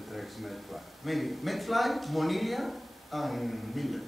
attracts medfly? Maybe Medfly, Monilia, and Mildew.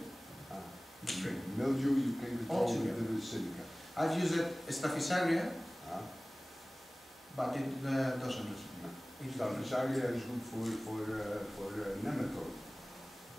Ah. Mildew you can control with the silica. I've used Staphysagria, Ah. but it uh, doesn't do so. Staphysagria is good for, for, uh, for uh, nematode.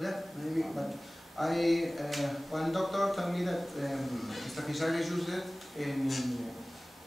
Yeah, maybe, but I, uh, one doctor told me that um, Staphysagria is used in,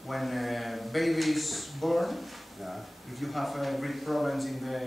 when uh, baby is born, Yeah. if you have uh, great problems in the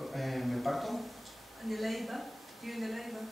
um, el parto, And the labor, during the labor.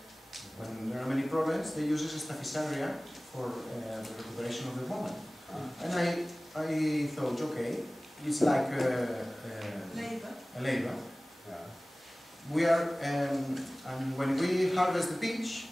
when there are many problems, they use Staphysagria for uh, the recuperation of the woman. Ah. And I, I thought, okay, it's like uh, uh, Labor. a labor. Yeah. We are, um, and when we harvest the peach,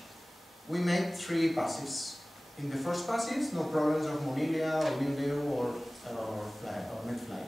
we make three passes. In the first passes, no problems of monilia or mildew or, or fly, or net fly.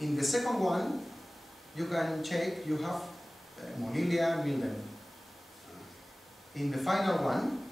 In the second one, you can check, you have uh, monilia, mildew. In the final one,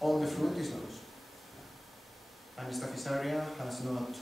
all the fruit is loose. And Staphysagria has not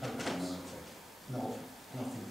helped. No, nothing.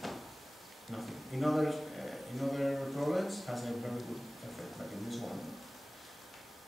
Nothing. In other, uh, in other products has a very good effect, but in this one.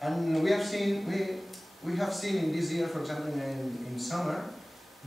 And we have seen, we, we have seen in this year, for example, in, in summer,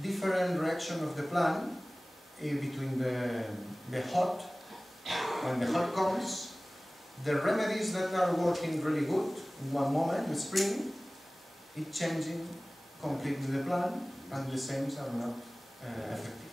different reaction of the plant in between the, the hot, when the hot comes, the remedies that are working really good in one moment, in spring, it changing completely the plan and the same are not uh, effective.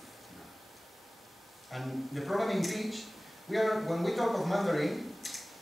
And the problem in peach, we are, when we talk of mandarin,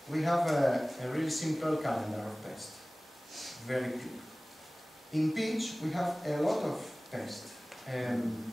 we have a, a really simple calendar of pests, very clear. In peach, we have a lot of pests. Um,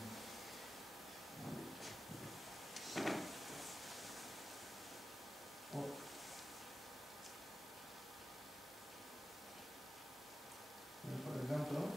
oh. For example,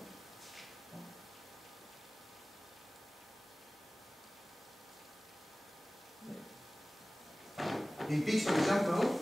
In for example,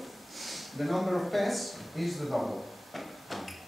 the number of pests is the double.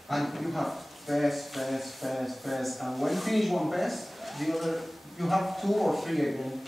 And you have pest, pest, pest, pest, and when you finish one pest, the other, you have two or three again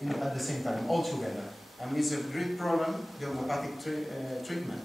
in, at the same time, all together. And it's a great problem, the homeopathic uh, treatment.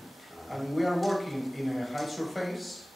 And we are working in a high surface.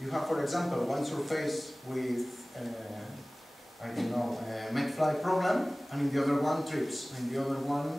You have, for example, one surface with, uh, I don't know, a medfly problem, and in the other one thrips, and the other one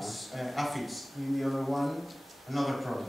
Uh, aphids, in the other one another problem.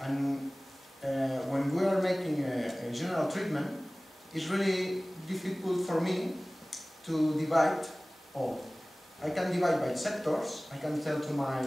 And uh, when we are making a, a general treatment, it's really difficult for me to divide all. I can divide by sectors, I can tell to my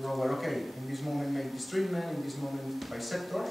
grower, okay, in this moment make this treatment, in this moment by sectors,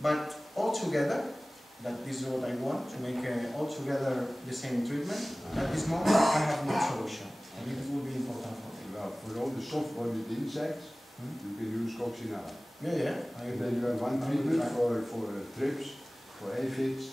but all together, that this is what I want, to make uh, all together the same treatment, at this moment I have no solution, and it will be important. Well, for all the soft-bodied insects, Hmm? you can use coccinella. Yeah, yeah. I And then you have one treatment for, for uh, thrips, for aphids,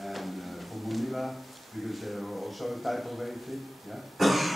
and uh, for monilia, because they are also a type of aphid, yeah?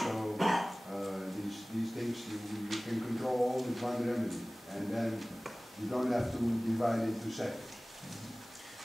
So, uh, these, these things you, you can control all with one remedy, and then you don't have to divide into sectors.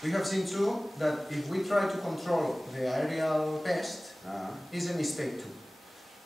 We have seen too that if we try to control the aerial pest, Ah, is a mistake too.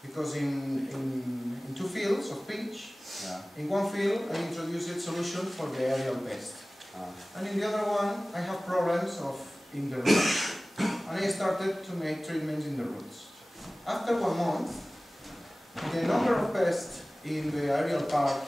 Because in, in, in two fields of peach, yeah, in one field I introduced a solution for the aerial pest. ah, And in the other one I have problems of in the roots. And I started to make treatments in the roots. After one month, the number of pests in the aerial part,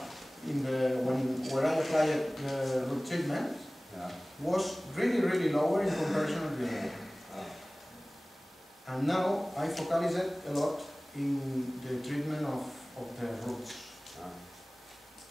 in the, when, where I applied the root treatment, yeah. was really, really lower in comparison with the other. ah. And now I focus it a lot in the treatment of, of the roots. ah.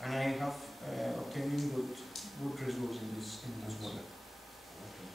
And I have uh, obtaining good, good results in this, in this way. Okay.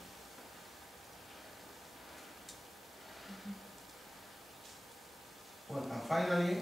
Well, and finally,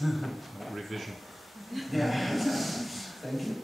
Revision. Yeah, thank you.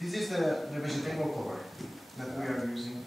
This is the, the vegetable cover that we are using.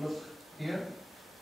Look, here,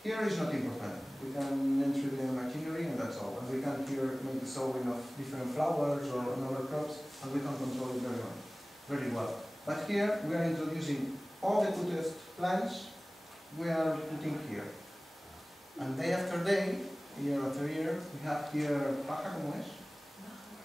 here is not important. We can enter the machinery and that's all. And we can here make the sowing of different flowers or other crops, and we can control it very well. Very well. But here we are introducing all the cutest plants we are putting here. And day after day, year after year, we have here paja, ¿cómo es?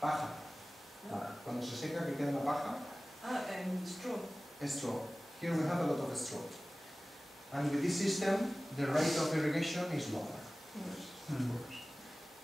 Paja. Cuando se seca que queda la paja, Ah, and straw. straw. Here we have a lot of straw. And with this system, the rate of irrigation is lower. Yes.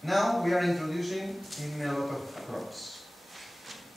Now we are introducing in a lot of crops.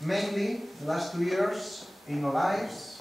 Mainly, the last two years, in olives,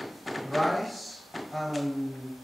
rice, and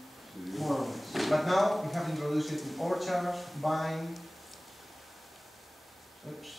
more or less. But now we have introduced it in orchards, vine, oops,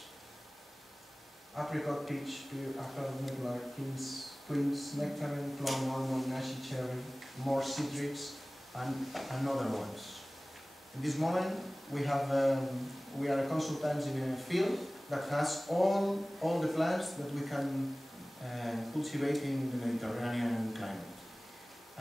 apricot, peach, pear, apple, medlar, quince, quince, nectarine, plum, almond, nashi, cherry, more citrus, and, and other ones. In this moment, we have, um, we are consultants in a field that has all, all the plants that we can uh, cultivate in the Mediterranean climate.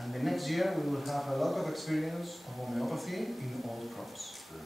And the next year, we will have a lot of experience of homeopathy in all crops. Hmm.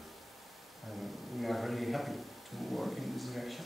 And we are really happy to work in this direction.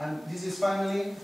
And this is finally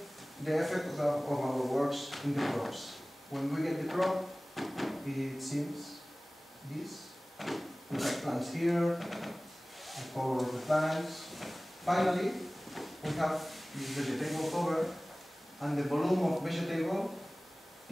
the effect of, of our works in the crops. When we get the crop, it seems this. We have plants here, the color of the plants. Finally, we have this vegetable cover, and the volume of vegetable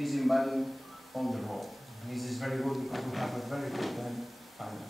is invading on the row. This is very good because we have a very good final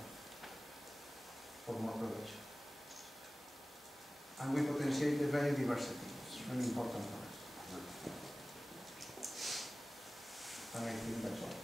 for more production. And we potentiate the biodiversity, it's really important for us. And I think that's all.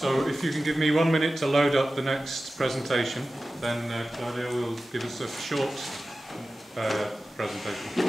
So if you can give me one minute to load up the next presentation, then uh, Claudia will give us a short uh, presentation.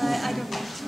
I, I don't want to.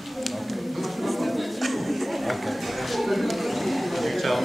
You tell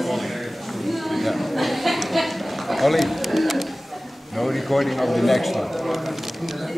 Ollie. Recording of the next one.